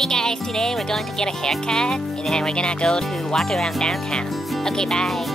Hey guys, today we're going to get a haircut and then we're gonna go to walk around downtown. Okay, bye.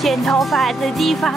剪头发的地方，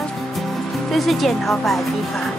这是剪头发的地方，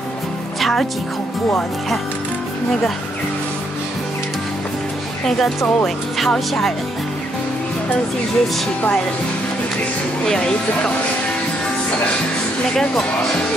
超级恐怖哦！你看那个那个周围超吓人的，都是一些奇怪的，还有一只狗，那个狗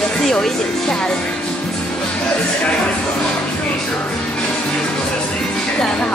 也是有一点吓人，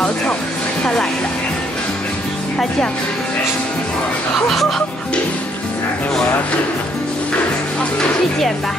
好丑，他来了，它这样。哦，去捡吧。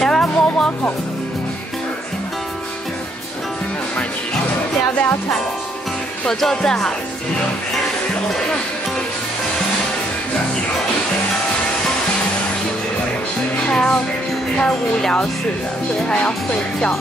要不要摸摸口？你要不要穿？我坐这好。他要他无聊死了，所以他要睡觉。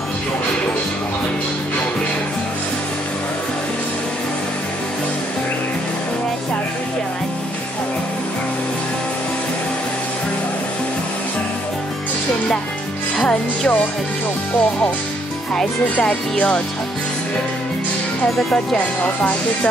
应该小猪剪完现在很久很久过后，还是在第二层。他这个剪头发是真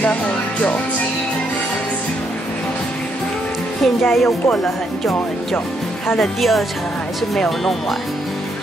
的很久，现在又过了很久很久，他的第二层还是没有弄完，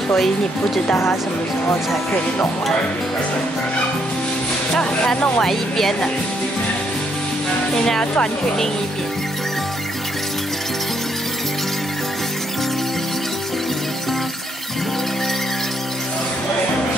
所以你不知道他什么时候才可以弄完。啊，他弄完一边了，现在要转去另一边。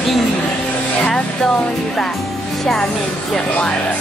咦，他终于把下面剪完了，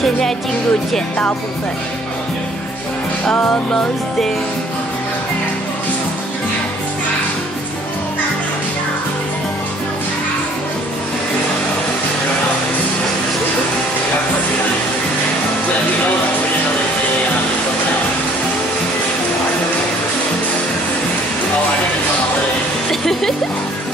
现在进入剪刀部分，almost there。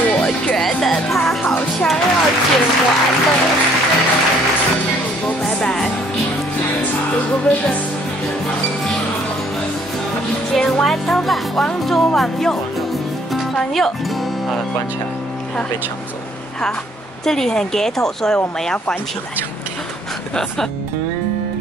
我觉得他好像要剪完了。拜拜，狗狗拜拜。剪完头发，往左往右，往右。啊，关起来，好被抢走。好，这里很 ghetto，所以我们要关起来。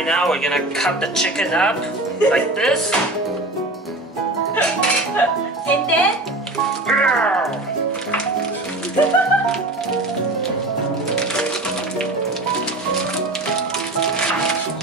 Right now, we're gonna cut the chicken up like this. 点点。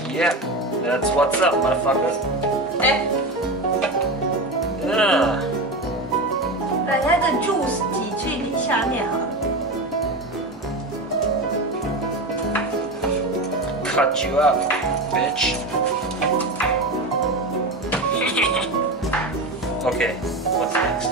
Yep, that's what's up, motherfucker. 哎， Ugh. 把它的 juice 挤去你下面好 Cut you up, bitch. okay, what's next?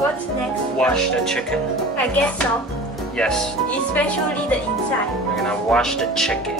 What's next? Wash the chicken. I guess so. Yes, especially the inside. we're gonna wash the chicken.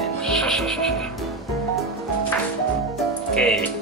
Okay,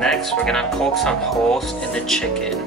next we're gonna poke some holes in the chicken.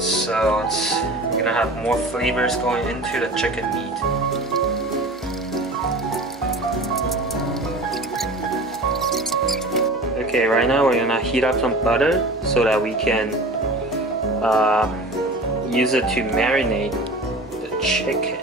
So it's, we're gonna have more flavors going into the chicken meat. Okay, right now we're gonna heat up some butter so that we can uh, use it to marinate the chicken.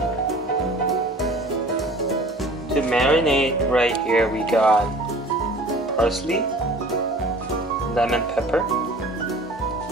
To marinate right here we got parsley, lemon pepper,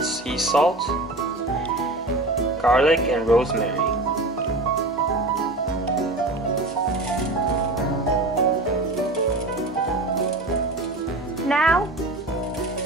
sea salt, garlic and rosemary.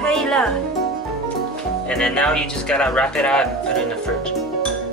Lemon pepper. Parsley, and then now you just gotta wrap it up and put it in the fridge.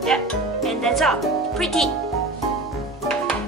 Yeah, and that's all. Pretty.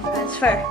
Transfer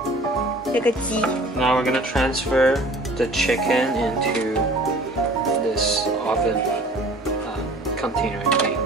这个鸡 Now we're gonna transfer the chicken into this oven uh, container thing.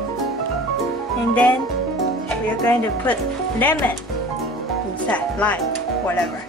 and then we are going to put lemon inside, lime, whatever.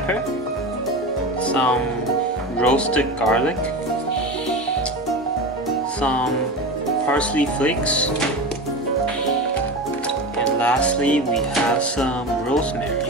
pepper, some roasted garlic, some parsley flakes, and lastly we have some rosemary.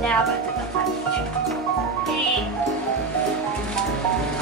now back to the package.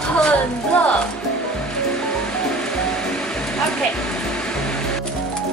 很热。OK，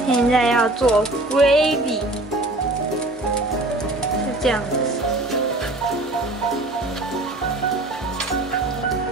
现在要做 gravy，是这样子。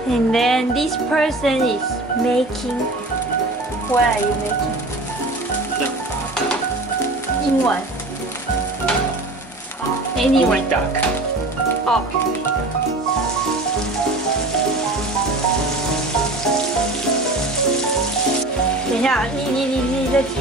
And then this person is making. What are you making? 英文。Anyway. duck. 哦。 等一下，你你你你再挤，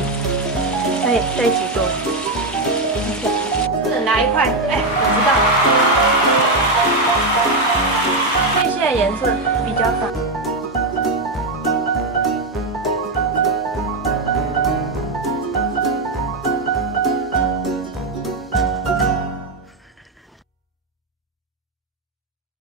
哎，再挤多。拿一块，哎，我知道。所以现在颜色比较